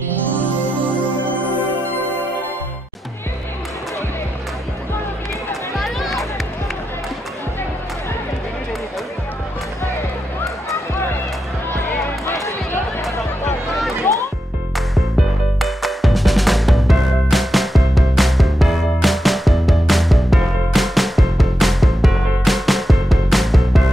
Música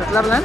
कसला प्लॅन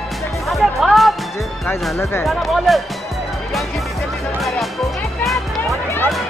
म्हणजे काय झालं काय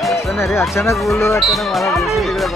असं नाही रे अचानक बोललो अचानक मला तिकडे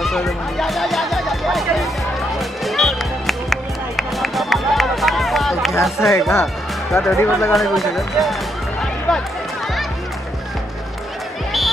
असं आहे का का तडी मधलं गाणं करू शकत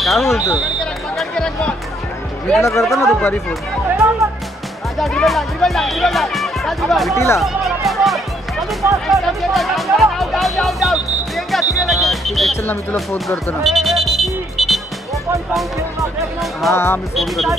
काय बोलतो मी तुला करतो ना दुपारी फ़ोन। विटीला ठीक आहे चल ना, मी तुला फ़ोन करतो ना। हा हा, मी फ़ोन करतो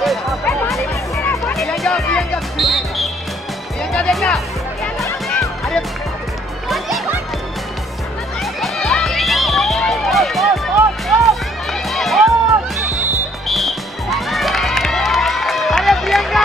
प्रियंका प्रियंका प्रियंका देखना अरे अरे प्रियंका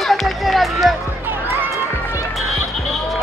इधर देखते रहिए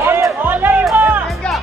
प्रियंका प्रियंका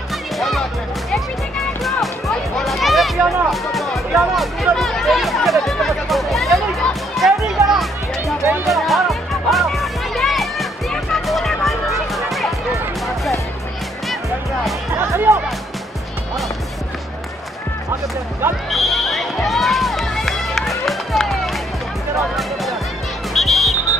प्रियंका